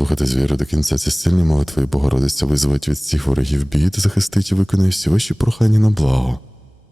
Слухати звіру до кінця ці сильні молитви, Богородиця визволить від всіх ворогів бід, захистить і виконає всі ваші прохання на благо.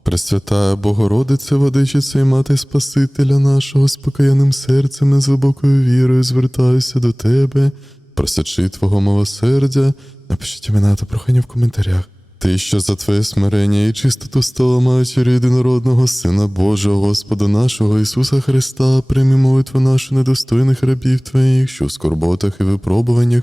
Пресвятая Богородице, водичиця і мати Спасителя нашого, з покаяним серцем і з глибокою вірою звертаюся до Тебе, просячи Твого милосердя, напишіть імена та прохання в коментарях. Ти, що за Твоє смирення і чистоту стала матір'ю єдинородного Сина Божого, Господа нашого Ісуса Христа, прийми молитву нашу недостойних рабів Твоїх, що в скорботах і випробуваннях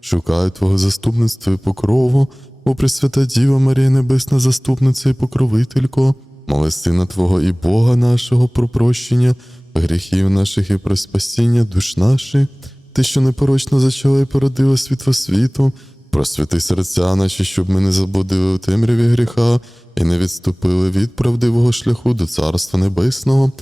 шукають Твого заступництва і покрову, о Пресвята Діва Марія Небесна заступниця і покровителько, моли Сина Твого і Бога нашого про прощення гріхів наших і про спасіння душ наших, Ти, що непорочно зачала і породила світло світу, просвіти серця наші, щоб ми не заблудили у темряві гріха і не відступили від правдивого шляху до Царства Небесного.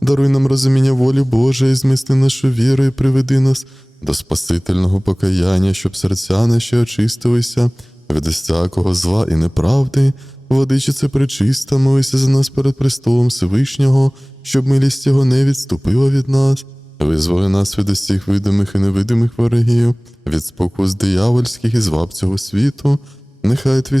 Даруй нам розуміння волі Божої, зміцни нашу віру і приведи нас до Спасительного покаяння, щоб серця наші очистилися від всякого зла і неправди. Владичице пречиста, молися за нас перед престолом Всевишнього, щоб милість Його не відступила від нас. Визволи нас від усіх видимих і невидимих ворогів, від спокус диявольських і зваб цього світу. Нехай твій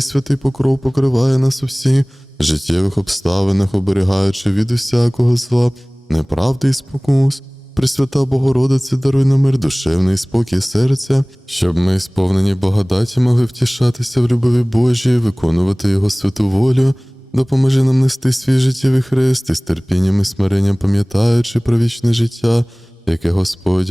святий покров покриває нас у всіх життєвих обставинах, оберігаючи від усякого зла, неправди і спокус. Пресвята Богородице, даруй нам мир душевний спокій серця, щоб ми, сповнені благодаті, могли втішатися в любові Божій, виконувати Його святу волю. Допоможи нам нести свій життєвий хрест і з терпінням і смиренням пам'ятаючи про вічне життя, яке Господь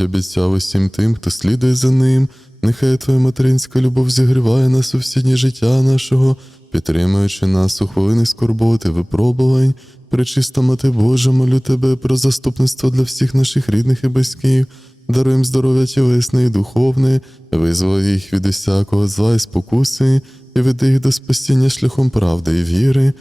обіцяв усім тим, хто слідує за ним. Нехай Твоя материнська любов зігріває нас у всі дні життя нашого, підтримуючи нас у хвилини скорботи, випробувань. Пречиста Мати Божа, молю тебе про заступництво для всіх наших рідних і близьких. Даруй здоров'я тілесне і духовне, визволи їх від усякого зла і спокуси, і веди їх до спасіння шляхом правди і віри,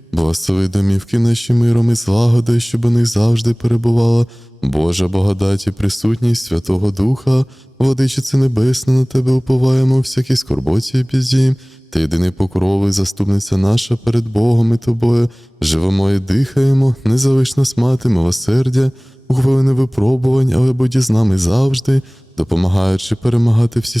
благослови домівки наші миром і злагодою, щоб у них завжди перебувала Божа благодать і присутність Святого Духа, Владичице Небесна, на тебе уповаємо у всякій скорботі і біді. Ти єдиний покров і заступниця наша перед Богом і тобою. Живемо і дихаємо, не залиш нас мати милосердя, у випробувань, але будь з нами завжди, допомагаючи перемагати всі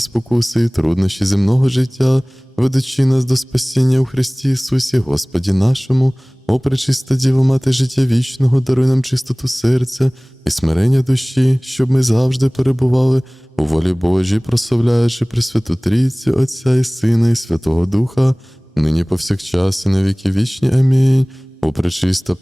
спокуси і труднощі земного життя, ведучи нас до спасіння у Христі Ісусі, Господі нашому, о пречиста Діва Мати життя вічного, даруй нам чистоту серця і смирення душі, щоб ми завжди перебували у волі Божій, прославляючи Пресвяту Трійцю, Отця і Сина, і Святого Духа, нині повсякчас і на віки вічні. Амінь. О пречиста,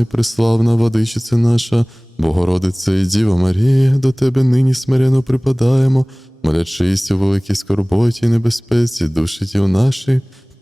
і преславна владичиця наша, Богородиця і Діва Марія, до тебе нині смирено припадаємо, молячись у великій скорботі і небезпеці, душі тіл наші.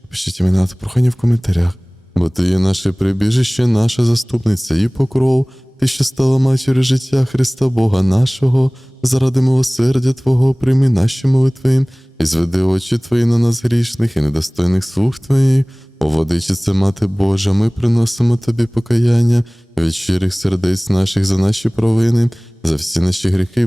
Пишіть імена та прохання в коментарях. Бо ти є наше прибіжище, наша заступниця і покров, ти, що стала матір'ю життя Христа Бога нашого, заради милосердя Твого прийми наші молитви, і зведи очі Твої на нас грішних і недостойних слуг Твоїх. О, водичице, Мати Божа, ми приносимо Тобі покаяння від щирих сердець наших за наші провини, за всі наші гріхи і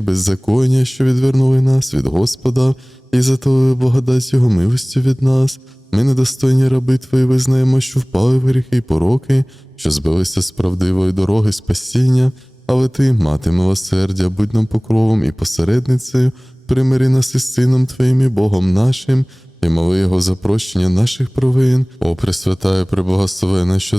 беззаконня, що відвернули нас від Господа, і за Твою благодать Його милостю від нас. Ми, недостойні раби Твої, визнаємо, що впали в гріхи й пороки, що збилися з правдивої дороги спасіння, але Ти, мати милосердя, будь нам покровом і посередницею, примири нас із Сином Твоїм і Богом нашим, і моли Його за прощення наших провин, о Пресвятая Преблагословена, що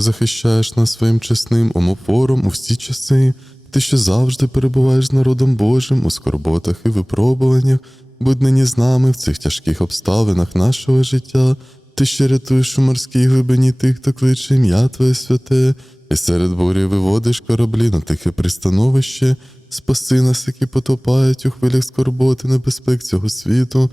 захищаєш нас своїм чесним омофором у всі часи, ти, що завжди перебуваєш з народом Божим у скорботах і випробуваннях, будь нині з нами в цих тяжких обставинах нашого життя. Ти ще рятуєш у морській глибині тих, хто кличе ім'я Твоє святе, і серед бурі виводиш кораблі на тихе пристановище, спаси нас, які потопають у хвилях скорботи, небезпек цього світу,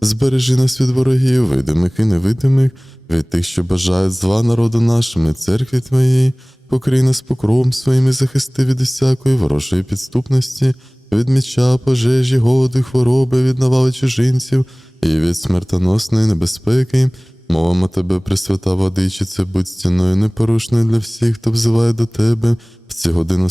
збережи нас від ворогів, видимих і невидимих, від тих, що бажають зла народу нашому церкві Твоїй, покрий нас покровом своїм і захисти від усякої ворожої підступності, від меча, пожежі, голоду, хвороби, від навали чужинців і від смертоносної небезпеки. Мовимо тебе, Пресвята Водичице, будь стіною непорушною для всіх, хто взиває до тебе. В цю годину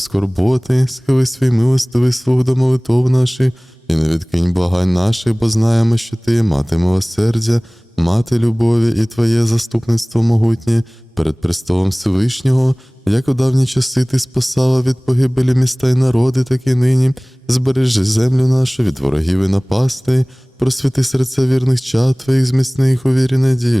скорботи, схили свій милостивий слух до молитов наших, і не відкинь благань наших, бо знаємо, що ти мати милосердя, мати любові і твоє заступництво могутнє перед престолом Всевишнього, як у давні часи ти спасала від погибелі міста й народи, так і нині. Збережи землю нашу від ворогів і напастей, просвіти серця вірних чад твоїх, зміцни їх у вірі, надії,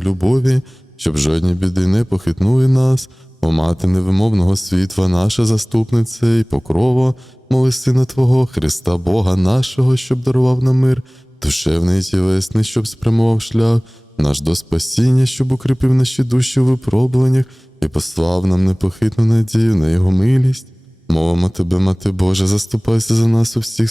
любові, щоб жодні біди не похитнули нас. О мати невимовного світла, наша заступниця і покрова, моли Сина Твого, Христа Бога нашого, щоб дарував нам мир, душевний і тілесний, щоб спрямував шлях, наш до спасіння, щоб укріпив наші душі у випробуваннях і послав нам непохитну надію на Його милість. Мовимо тебе, Мати Божа, заступайся за нас у всіх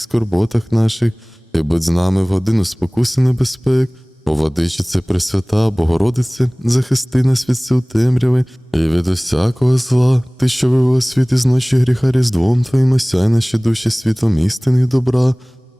скорботах наших, і будь з нами в годину спокуси небезпек. О, владичице Пресвята, Богородице, захисти нас від сил темряви і від усякого зла, ти, що вивела світ із ночі гріха різдвом твоїм, осяй наші душі світом істини і добра.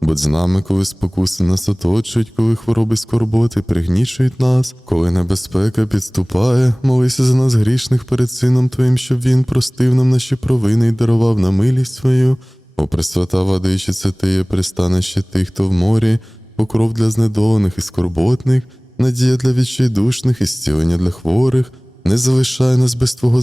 Будь з нами, коли спокуси нас оточують, коли хвороби скорботи пригнічують нас, коли небезпека підступає, молися за нас грішних перед Сином Твоїм, щоб Він простив нам наші провини і дарував нам милість свою. О, Пресвята Владичице, Ти є пристанище тих, хто в морі, покров для знедолених і скорботних, надія для відчайдушних і зцілення для хворих. Не залишай нас без Твого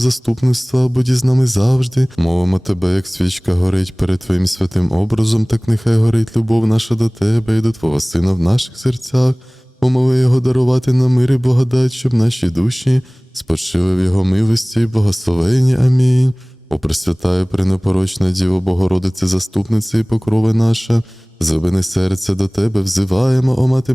заступництва, будь із нами завжди. Мовимо Тебе, як свічка горить перед Твоїм святим образом, так нехай горить любов наша до Тебе і до Твого Сина в наших серцях. Помови Його дарувати нам мир і благодать, щоб наші душі спочили в Його милості і благословенні. Амінь. О Пресвятаю, пренепорочна Діво Богородице, заступниця і покрови наша, звини серця до Тебе взиваємо, о мати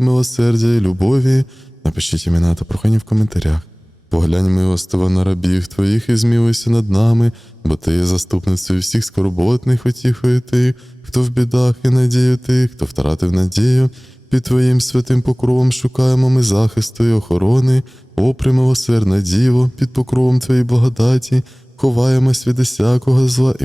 милосердя і любові. Напишіть імена та прохання в коментарях. Поглянь милостиво на рабів твоїх і змілуйся над нами, бо ти є заступницею всіх скорботних, утіхою тих, хто в бідах і надію тих, хто втратив надію. Під Твоїм святим покровом шукаємо ми захисту і охорони, о примилосердна діво, під покровом Твоєї благодаті, ховаємось від усякого зла і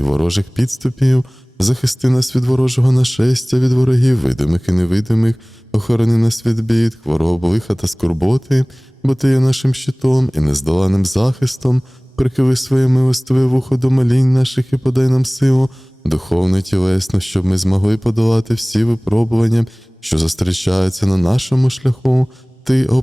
ворожих підступів, захисти нас від ворожого нашестя, від ворогів, видимих і невидимих, охорони нас від бід, хвороб, лиха та скорботи, бо ти є нашим щитом і нездоланим захистом. Прихили своє милостиве вухо до молінь наших і подай нам силу, духовно і тілесно, щоб ми змогли подолати всі випробування, що зустрічаються на нашому шляху. Ти, о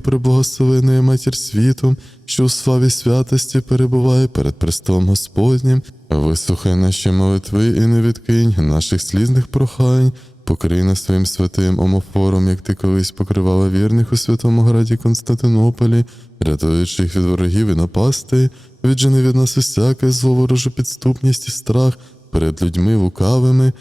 преблагословена матір світу, що у славі святості перебуває перед престолом Господнім, вислухай наші молитви і не відкинь наших слізних прохань, покрий нас своїм святим омофором, як ти колись покривала вірних у святому граді Константинополі, рятуючи їх від ворогів і напасти, віджени від нас усяке зло, ворожу підступність і страх перед людьми лукавими,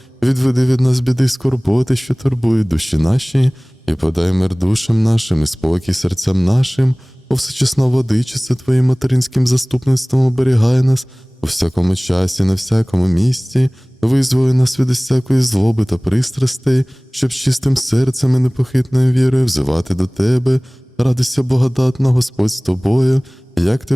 відведи від нас біди скорботи, що турбують душі наші, і подай мир душам нашим і спокій серцям нашим, о всечесна водичице Твоїм материнським заступництвом оберігай нас у всякому часі, на всякому місці, визволи нас від усякої злоби та пристрастей, щоб з чистим серцем і непохитною вірою взивати до Тебе, радуйся благодатна Господь з тобою, як ти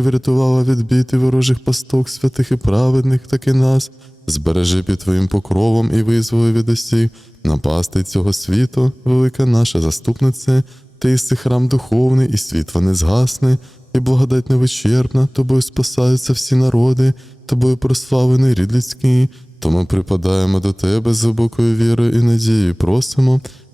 врятувала від бід ворожих пасток святих і праведних, так і нас. Збережи під Твоїм покровом і визволи від усіх напасти цього світу, велика наша заступниця, ти єси храм духовний, і світло не згасне, і благодать невичерпна, тобою спасаються всі народи, тобою прославлений рід людський. Тому припадаємо до тебе з глибокою вірою і надією, просимо,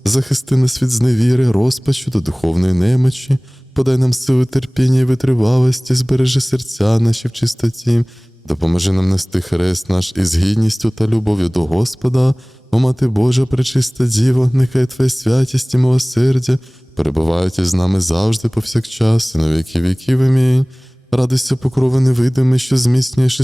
захисти нас від зневіри, розпачу та духовної немочі, подай нам сили терпіння і витривалості, збережи серця наші в чистоті, допоможи нам нести хрест наш із гідністю та любов'ю до Господа, о мати Божа, пречиста Діво, нехай Твоя святість і милосердя перебувають із нами завжди повсякчас і на віки віків. Амінь. Радуйся, покрови невидимий, що зміцнюєш і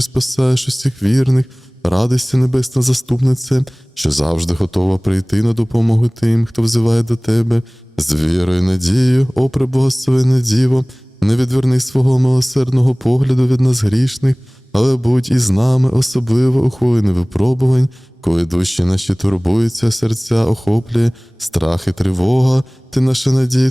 спасаєш усіх вірних. Радуйся, небесна заступниця, що завжди готова прийти на допомогу тим, хто взиває до тебе, з вірою надією, о преблагословенна Діво, не відверни свого милосердного погляду від нас грішних, але будь із нами, особливо у хвилини випробувань, коли душі наші турбуються, серця охоплює, страх і тривога, ти наша надія,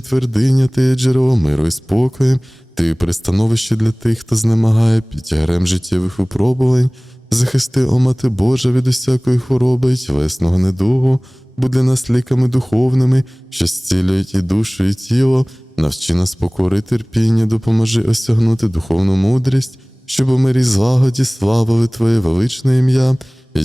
твердиня, ти є джерело миру і спокою, ти пристановище для тих, хто знемагає під тягарем життєвих випробувань. Захисти, о мати Божа, від усякої хвороби і тілесного недугу, будь для нас ліками духовними, що зцілюють і душу, і тіло, навчи нас покори терпіння, допоможи осягнути духовну мудрість, щоб у мирі злагоді славили Твоє величне ім'я і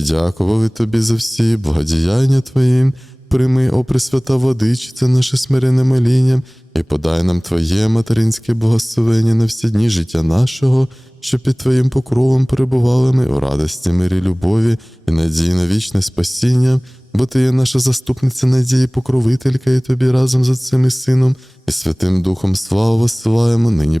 дякували Тобі за всі благодіяння Твої. Прийми, о Пресвята Водичице, наше смирене моління, і подай нам Твоє материнське благословення на всі дні життя нашого, що під Твоїм покровом перебували ми у радості, мирі, любові і надії на вічне спасіння, бо Ти є наша заступниця надії, покровителька, і Тобі разом з Отцем і Сином і Святим Духом славу висилаємо нині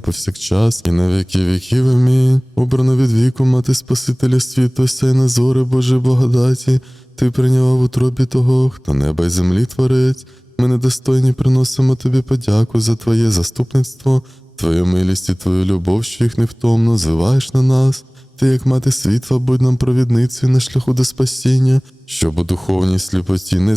повсякчас, і на віки віків. Амінь. Обрано від віку, мати Спасителя світу, сяй на зори Божої благодаті. Ти прийняла в утробі того, хто неба й землі творець. Ми недостойні приносимо тобі подяку за Твоє заступництво, Твою милість і Твою любов, що їх невтомно звиваєш на нас. Ти, як мати світла, будь нам провідницею на шляху до спасіння, щоб у духовній сліпоті не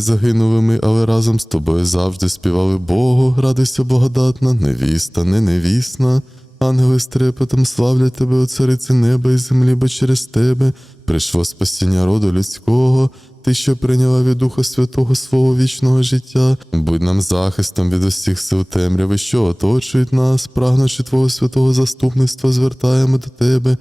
загинули ми, але разом з тобою завжди співали Богу, радуйся благодатна, невіста, не невісна. Ангели з трепетом славлять тебе, о цариці неба і землі, бо через тебе прийшло спасіння роду людського. Ти, що прийняла від Духа Святого свого вічного життя, будь нам захистом від усіх сил темряви, що оточують нас, прагнучи Твого святого заступництва, звертаємо до Тебе,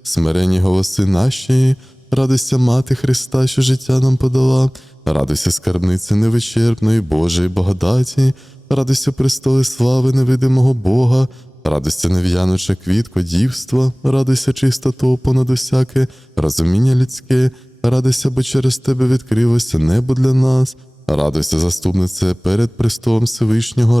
смирені голоси наші, радуйся мати Христа, що життя нам подала, радуйся скарбниці невичерпної Божої благодаті, радуйся престоли слави невидимого Бога, радуйся нев'януча квітко дівства, радуйся чистоту понад усяке розуміння людське, радуйся, бо через тебе відкрилося небо для нас. Радуйся, заступнице, перед престолом Всевишнього,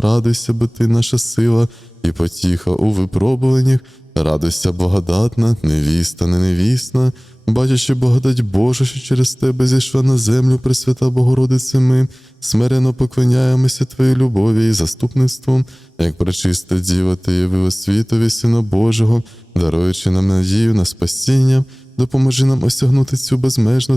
радуйся, бо ти наша сила і потіха у випробуваннях, радуйся, благодатна, невіста, не невісна, бачачи благодать Божу, що через тебе зійшла на землю, Пресвята Богородице ми, смирено поклоняємося Твоїй любові і заступництвом, як пречиста діва Ти явила світові Сина Божого, даруючи нам надію на спасіння, допоможи нам осягнути цю безмежну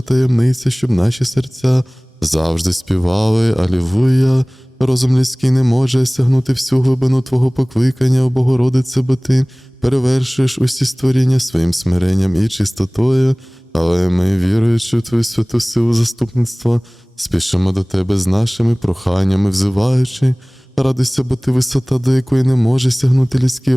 таємницю, щоб наші серця завжди співали Алілуя. Розум людський не може осягнути всю глибину Твого покликання, о Богородице, бо ти перевершуєш усі створіння своїм смиренням і чистотою, але ми, віруючи в Твою святу силу заступництва, спішимо до Тебе з нашими проханнями, взиваючи. Радуйся, бо ти висота, до якої не може сягнути людський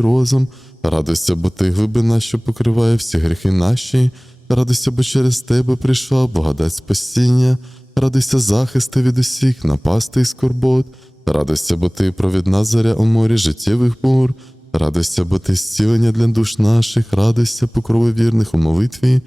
розум. Радуйся, бо ти глибина, що покриває всі гріхи наші. Радуйся, бо через тебе прийшла благодать спасіння. Радуйся захисти від усіх, напасти і скорбот. Радуйся, бо ти провідна заря у морі життєвих бур. Радуйся, бо ти зцілення для душ наших, радуйся, покрови вірних у молитві.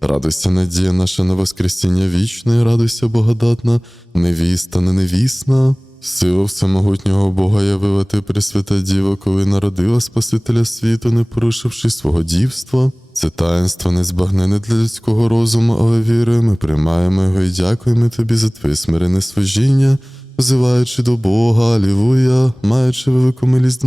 Радуйся, надія наша на Воскресіння вічне, радуйся, благодатна, невіста, не невісна. Сила всемогутнього Бога явила ти, Пресвята Діва, коли народила Спасителя світу, не порушивши свого дівства. Це таїнство незбагнене для людського розуму, але вірою ми приймаємо його і дякуємо тобі за твоє смирене служіння, взиваючи до Бога, Алілуя, маючи велику милість до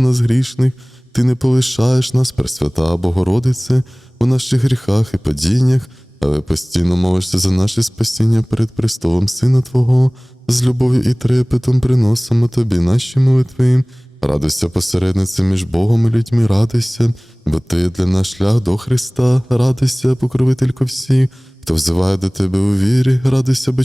нас грішних, ти не полишаєш нас, Пресвята Богородице, у наших гріхах і падіннях, але постійно молишся за наше спасіння перед престолом Сина Твого, з любов'ю і трепетом приносимо тобі наші молитви. Радуйся, посередниця між Богом і людьми, радуйся, бо ти для нас шлях до Христа, радуйся, покровителько всіх, хто взиває до тебе у вірі, радуйся, бо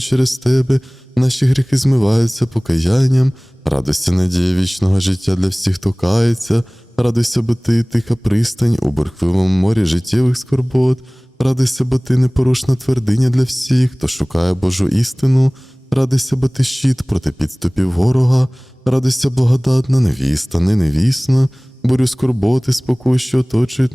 через тебе наші гріхи змиваються покаянням, радуйся, надія вічного життя для всіх, хто кається, радуйся, бо ти тиха пристань у бурхливому морі життєвих скорбот, радуйся, бо ти непорушна твердиня для всіх, хто шукає Божу істину. Радуйся, бо ти щит проти підступів ворога, радуйся, благодатна, невіста, не невісна, бурю скорботи, спокій, що оточують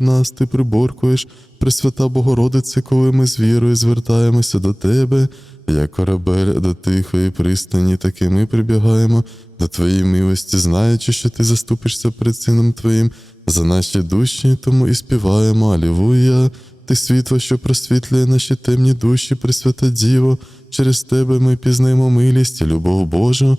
нас, ти приборкуєш, Пресвята Богородице, коли ми з вірою звертаємося до тебе, як корабель до тихої пристані, так і ми прибігаємо до Твоєї милості, знаючи, що ти заступишся перед Сином Твоїм за наші душі, тому і співаємо Алілуя. Ти світло, що просвітлює наші темні душі, Пресвята Діво, через тебе ми пізнаємо милість і любов Божу,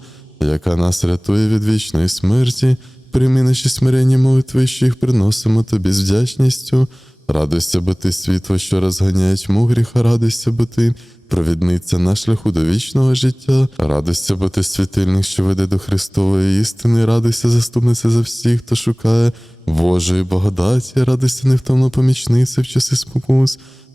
яка нас рятує від вічної смерті. Прийми наші смиренні молитви, що їх приносимо тобі з вдячністю. Радуйся, бо ти світло, що розганяє тьму гріха, радуйся, бо ти провідниця на шляху до вічного життя. Радуйся, бо ти світильник, що веде до Христової істини. Радуйся, заступниця за всіх, хто шукає Божої благодаті, радуйся, невтомно помічниця в часи спокус.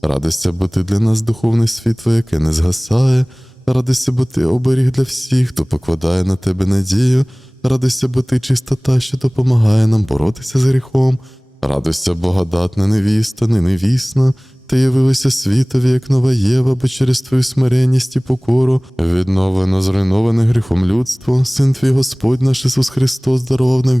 Радуйся, бо ти для нас духовне світло, яке не згасає. Радуйся, бо ти оберіг для всіх, хто покладає на тебе надію. Радуйся, бо ти чистота, що допомагає нам боротися з гріхом. Радуйся, благодатна невіста, не невісна, ти явилася світові, як нова Єва, бо через твою смиренність і покору відновлено зруйноване гріхом людство. Син твій Господь наш Ісус Христос дарував нам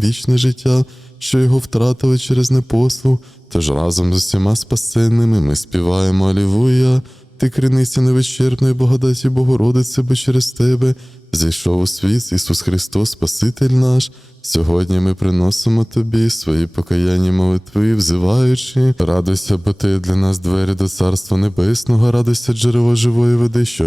вічне життя, що його втратили через непослух. Тож разом з усіма спасенними ми співаємо Алілуя. Ти криниця невичерпної благодаті Богородице, бо через тебе. Зійшов у світ Ісус Христос, Спаситель наш. Сьогодні ми приносимо тобі свої покаянні молитви, взиваючи, радуйся, бо ти для нас двері до Царства Небесного, радуйся джерело живої води, що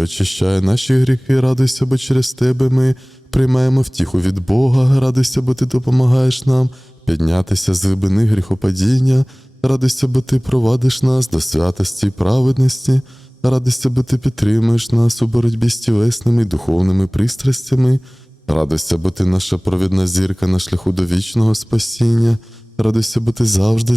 очищає наші гріхи, радуйся, бо через тебе ми приймаємо втіху від Бога, радуйся, бо ти допомагаєш нам піднятися з глибини гріхопадіння, радуйся, бо ти провадиш нас до святості і праведності. Радуйся, бо ти підтримуєш нас у боротьбі з тілесними і духовними пристрастями. Радуйся, бо ти наша провідна зірка на шляху до вічного спасіння. Радуйся, бо ти завжди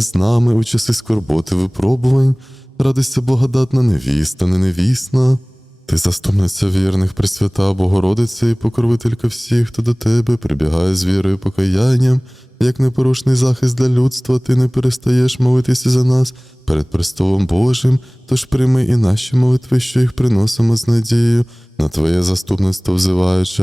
з нами у часи скорботи випробувань. Радуйся, благодатна невіста, не невісна. Ти заступниця вірних, Пресвята Богородиця і покровителька всіх, хто до тебе прибігає з вірою покаянням, як непорушний захист для людства, ти не перестаєш молитися за нас перед престолом Божим, тож прийми і наші молитви, що їх приносимо з надією, на Твоє заступництво взиваючи,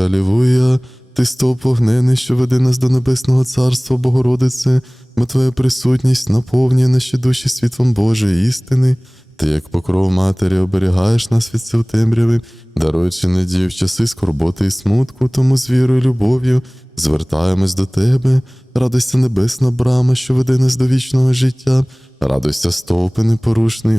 Алілуя. Ти стовп вогнений, що веде нас до Небесного Царства Богородице, бо Твоя присутність наповнює наші душі світлом Божої істини. Ти, як покров матері, оберігаєш нас від сил темряви, даруючи надію в часи скорботи і смутку, тому з вірою і любов'ю звертаємось до тебе, радуйся небесна брама, що веде нас до вічного життя, радуйся стовпи непорушний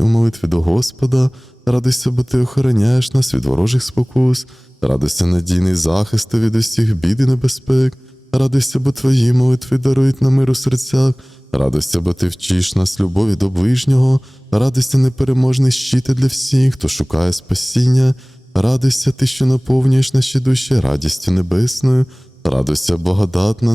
у молитві до Господа, радуйся, бо ти охороняєш нас від ворожих спокус, радуйся надійний захист від усіх бід і небезпек. Радуйся, бо твої молитви дарують нам мир у серцях, радуйся, бо ти вчиш нас любові до ближнього, радуйся непереможний щити для всіх, хто шукає спасіння, радуйся ти, що наповнюєш наші душі радістю небесною, радуйся, благодатна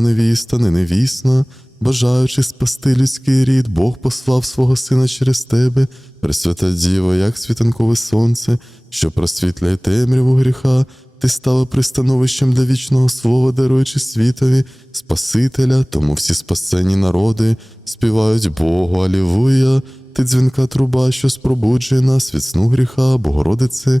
невіста, не невісна, бажаючи спасти людський рід, Бог послав свого Сина через тебе, Пресвята Діва, як світанкове сонце, що просвітляє темряву гріха. Ти стала пристановищем для вічного слова, даруючи світові, Спасителя, тому всі спасені народи співають Богу, Алілуя. Ти дзвінка труба, що спробуджує нас від сну гріха, Богородице,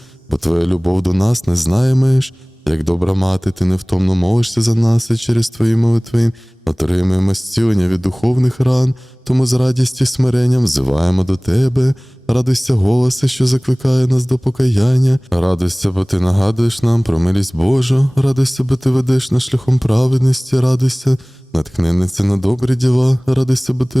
бо твоя любов до нас не знає меж. Як добра мати, ти невтомно молишся за нас і через твої молитви отримуємо зцілення від духовних ран, тому з радістю і смиренням взиваємо до тебе. Радуйся, голоси, що закликає нас до покаяння. Радуйся, бо ти нагадуєш нам про милість Божу. Радуйся, бо ти ведеш нас шляхом праведності. Радуйся, натхненниця на добрі діла. Радуйся, бо ти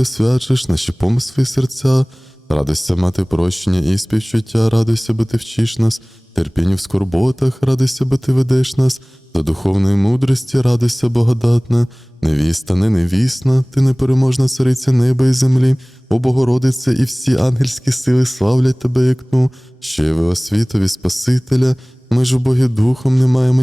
освячуєш наші помисли і серця. Радуйся, мати прощення і співчуття, радуйся, бо ти вчиш нас, терпінь в скорботах, радуйся, бо ти ведеш нас. До духовної мудрості, радуйся, благодатна, невіста, не невісна, ти непереможна цариця неба і землі, о Богородице, і всі ангельські сили славлять тебе, як ну, ще ви освітові Спасителя. Ми ж у Богі Духом не маємо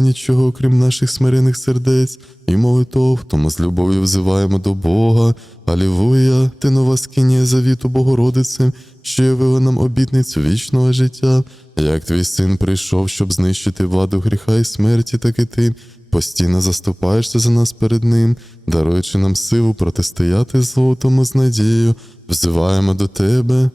нічого, окрім наших смирених сердець і молитов, тому з любов'ю взиваємо до Бога. Алілуя, ти нова скиня завіту Богородице, що явила нам обітницю вічного життя. Як твій син прийшов, щоб знищити владу гріха і смерті, так і ти постійно заступаєшся за нас перед ним, даруючи нам силу протистояти злу, тому з надією. Взиваємо до тебе,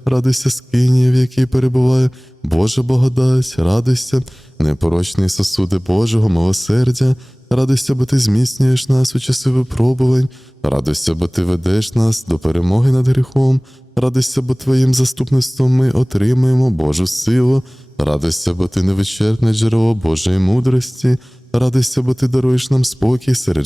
радуйся скині, в якій перебуває. Божа благодать, радуйся, непорочні сосуди Божого милосердя, радуйся, бо ти зміцнюєш нас у часи випробувань, радуйся, бо ти ведеш нас до перемоги над гріхом, радуйся, бо твоїм заступництвом ми отримаємо Божу силу, радуйся, бо ти невичерпне джерело Божої мудрості. Радуйся, бо ти даруєш нам спокій серед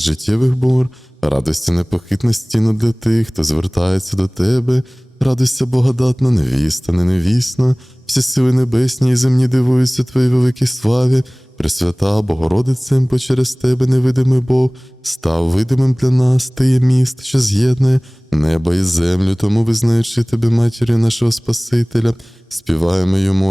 життєвих бур, радуйся непохитна стіна для тих, хто звертається до тебе, радуйся благодатна невіста, не невісна, всі сили небесні і земні дивуються твоїй великій славі, Пресвята Богородице, бо через тебе невидимий Бог став видимим для нас, ти є міст, що з'єднує небо і землю, тому визнаючи тебе, матір'ю нашого Спасителя, співаємо йому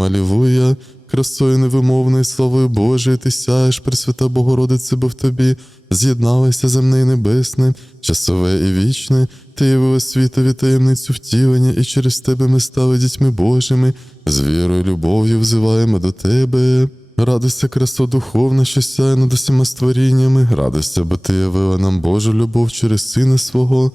Алілуя. Красою невимовною славою Божою ти сяєш, Пресвята Богородице, бо в тобі з'єдналося земне і небесне, часове і вічне, ти явила світові таємницю втілення, і через тебе ми стали дітьми Божими, з вірою і любов'ю взиваємо до тебе. Радуйся, красо духовна, що сяє над усіма створіннями, радуйся, бо ти явила нам Божу любов через Сина свого,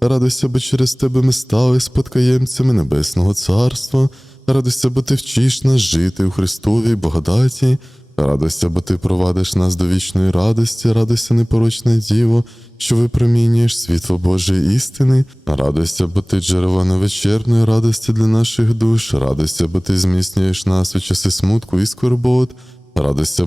радуйся, бо через тебе ми стали спадкоємцями Небесного Царства. Радуйся, бо ти вчиш нас жити у Христовій благодаті. Радуйся, бо ти провадиш нас до вічної радості, радуйся, непорочне Діво, що випромінюєш світло Божої істини. Радуйся, бо ти джерело невичерпної радості для наших душ. Радуйся, бо ти зміцнюєш нас у часи смутку і скорбот. Радуйся,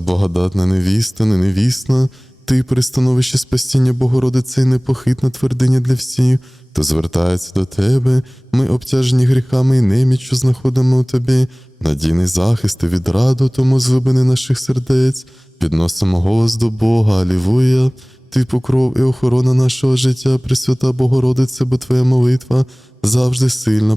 благодатна невіста, не невісна. Ти пристановище спасіння Богородице і непохитна твердиня для всіх, хто звертається до тебе. Ми обтяжені гріхами і неміччю знаходимо у тобі. Надійний захист і відраду, тому з глибини наших сердець підносимо голос до Бога, Алілуя. Ти покров і охорона нашого життя, Пресвята Богородице, бо Твоя молитва завжди сильна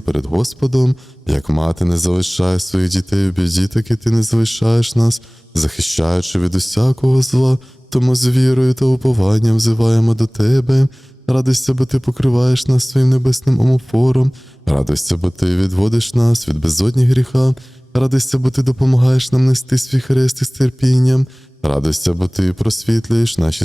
перед Господом. Як мати не залишає своїх дітей у біді, так і ти не залишаєш нас, захищаючи від усякого зла. Тому з вірою та упованням взиваємо до тебе. Радуйся, бо ти покриваєш нас своїм небесним омофором. Радуйся, бо ти відводиш нас від безодні гріха. Радуйся, бо ти допомагаєш нам нести свій хрест із терпінням. Радуйся, бо ти просвітлюєш наші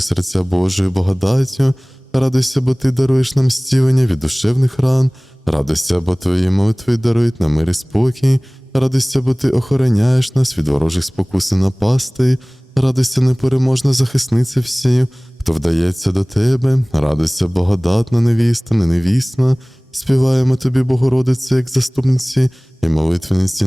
серця Божою благодаттю. Радуйся, бо ти даруєш нам зцілення від душевних ран. Радуйся, бо твої молитви дарують нам мир і спокій. Радуйся, бо ти охороняєш нас від ворожих спокус і напастей. Радуйся, непереможна захисниця всіх, хто вдається до тебе. Радуйся, благодатна невіста, не невісна. Співаємо тобі, Богородице, як заступниці і молитвениці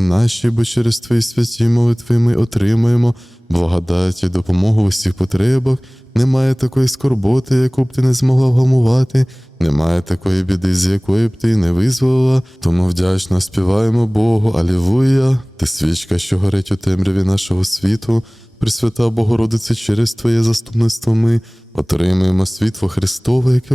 наші, бо через твої святі молитви ми отримаємо благодать і допомогу в усіх потребах. Немає такої скорботи, яку б ти не змогла вгамувати, немає такої біди, з якої б ти не визволила. Тому вдячно співаємо Богу, Алілуя, ти свічка, що горить у темряві нашого світу. Пресвята Богородице, через Твоє заступництво ми отримуємо світло Христове, яке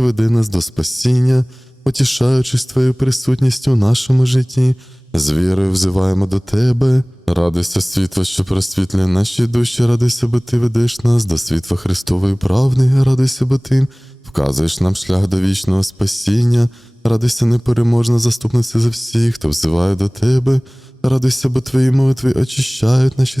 веде нас до спасіння, потішаючись Твоєю присутністю у нашому житті, з вірою взиваємо до Тебе. Радуйся, світло, що просвітлює наші душі, радуйся, бо ти ведеш нас до світла Христової правди, радуйся, бо ти вказуєш нам шлях до вічного спасіння, радуйся, непереможна заступниця за всіх, хто взиває до тебе. Радуйся, бо твої молитви очищають наші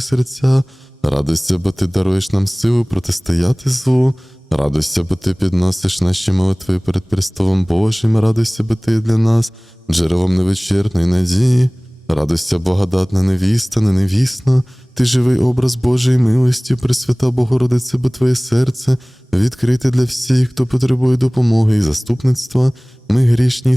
серця. Радуйся, бо ти даруєш нам силу протистояти злу. Радуйся, бо ти підносиш наші молитви перед Престолом Божим. Радуйся, бо ти для нас джерелом невичерпної надії. Радуйся, благодатна невіста, не невісна, ти живий образ Божої милості, Пресвята Богородице, бо твоє серце відкрите для всіх, хто потребує допомоги і заступництва. Ми грішні і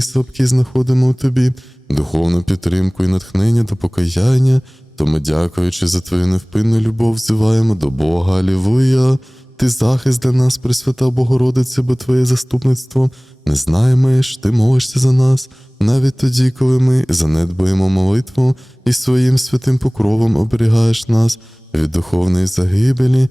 слабкі знаходимо у тобі духовну підтримку і натхнення до покаяння. Тому, дякуючи за твою невпинну любов, взиваємо до Бога, Алілуя. Ти захист для нас, Пресвята Богородице, бо Твоє заступництво не знаєш, ти молишся за нас, навіть тоді, коли ми занедбуємо молитву і своїм святим покровом оберігаєш нас від духовної загибелі,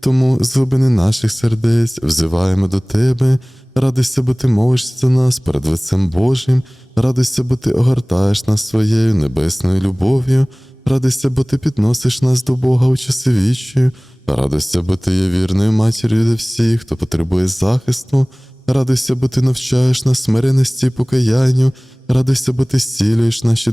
тому з глибини наших сердець взиваємо до Тебе, радуйся, бо ти молишся за нас перед лицем Божим, радуйся, бо ти огортаєш нас своєю небесною любов'ю. Радуйся, бо ти підносиш нас до Бога у часи вічі. Радуйся, бо ти є вірною матір'ю для всіх, хто потребує захисту. Радуйся, бо ти навчаєш нас смиреності і покаянню. Радуйся, бо ти зцілюєш наші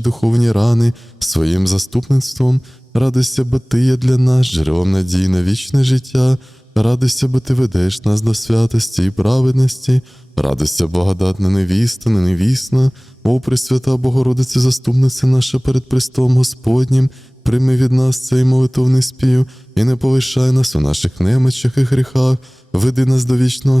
духовні рани своїм заступництвом. Радуйся, бо ти є для нас джерелом надії на вічне життя. Радуйся, бо ти ведеш нас до святості і праведності. Радуйся, благодатна невіста, не невісна, о Пресвята Богородице, заступниця наша перед Престолом Господнім, прийми від нас цей молитовний спів і не повишай нас у наших немочах і гріхах, веди нас до вічного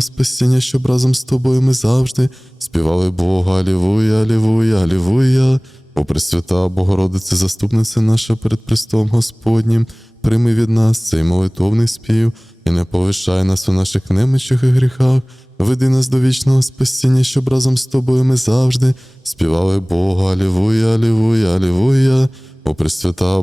спасіння, щоб разом з тобою ми завжди співали Бога, Алілуя, Алілуя, Алілуя. О Пресвята Богородице, заступниця наша перед Престолом Господнім, прийми від нас цей молитовний спів і не повишай нас у наших немочах і гріхах. Веди нас до вічного спасіння, щоб разом з тобою ми завжди співали Бога, Алілуя, Алілуя, Алілуя. О Пресвята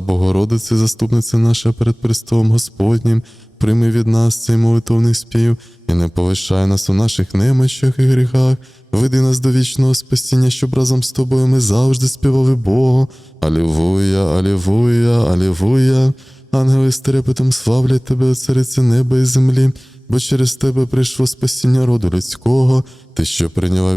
Богородице, заступниця наша перед Престолом Господнім, прийми від нас цей молитовний спів і не повишай нас у наших немочах і гріхах. Веди нас до вічного спасіння, щоб разом з тобою ми завжди співали Бога. Алілуя, Алілуя, Алілуя. Ангели з трепетом славлять тебе, царице неба і землі, бо через тебе прийшло спасіння роду людського, ти, що прийняла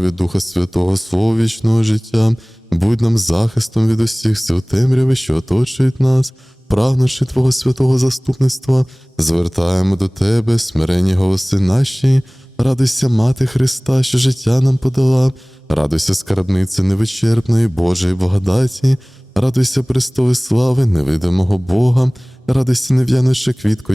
від Духа Святого Слово вічного життя, будь нам захистом від усіх сил темряви, що оточують нас, прагнучи Твого святого заступництва, звертаємо до Тебе, смирені голоси наші, радуйся, Мати Христа, що життя нам подала, радуйся, скарбниці невичерпної Божої благодаті. радуйся, престоле слави, невидимого Бога, радуйся, нев'януще квітко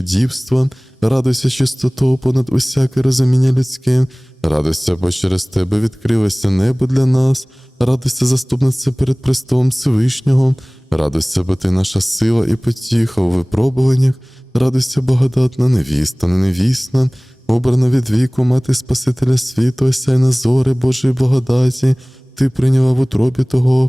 дівства, радуйся чистоту понад усяке розуміння людське, радуйся, бо через тебе відкрилося небо для нас, радуйся, заступниця перед престолом Всевишнього, радуйся, бо ти наша сила і потіха у випробуваннях, радуйся, благодатна невіста, не невісна, обрана від віку, мати Спасителя світу, осяйна зори Божої благодаті, ти прийняла в утробі того,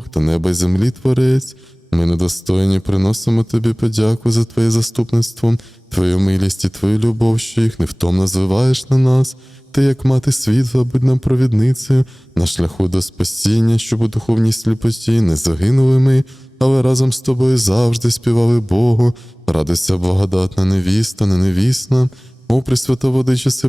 хто неба й землі творець. Ми недостойні приносимо тобі подяку за твоє заступництво, твою милість і твою любов, що їх невтомно звиваєш на нас. Ти, як мати світла, будь нам провідницею на шляху до спасіння, щоб у духовній сліпоті не загинули ми, але разом з тобою завжди співали Богу. Радуйся, благодатна невіста, не невісна. О, Пресвята Водичице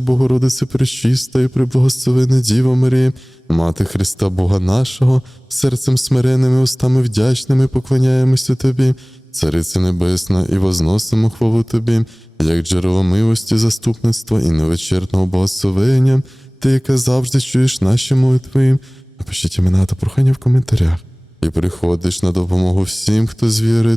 Богородице пречиста і приблагословена Діва Марія, Мати Христа Бога нашого, серцем смиренними, устами вдячними поклоняємося Тобі, Царице Небесна, і возносимо хвалу Тобі, як джерело милості, заступництва і невичерпного благословення, Ти, яка завжди чуєш наші молитви. Напишіть імена та прохання в коментарях. І приходиш на допомогу всім, хто з вірою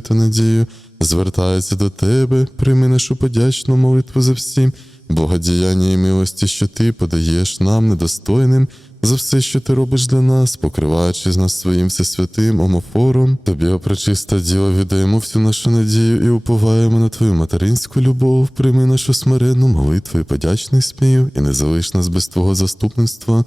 та надією звертається до тебе, прийми нашу подячну молитву за всім, благодіяння і милості, що ти подаєш нам, недостойним, за все, що ти робиш для нас, покриваючи з нас своїм всесвятим омофором. Тобі, о пречиста діло, віддаємо всю нашу надію і уповаємо на твою материнську любов, прийми нашу смиренну молитву і подячний спів, і не залиш нас без твого заступництва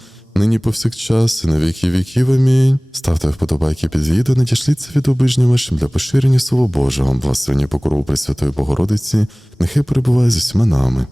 нині повсякчас, і на віки віків. Амінь. Ставте вподобайки під відео, надішліться від обижнім вашим для поширення Слова Божого, благословення покрову Пресвятої Богородиці, нехай перебуває з усіма нами.